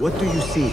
What do you see?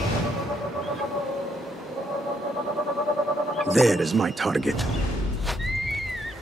There is my target.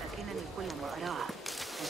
لكنني كلما أراه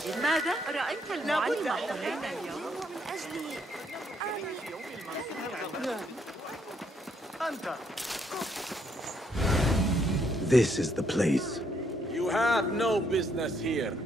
أجد ماذا؟ رأيت المعلم حولنا اليوم من أجلي This is the place. You have no business here.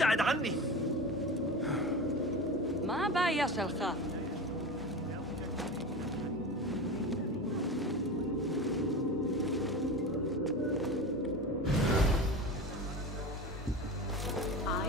ابتعد عني ما بايش الخاف I?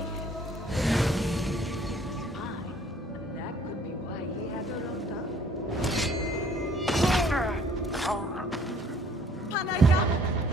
I? That could be why he had a long tongue. Panaya!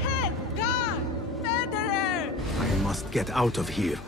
Head! God! Federer! I must get out of here.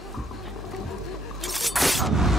あ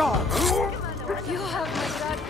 You have my blood.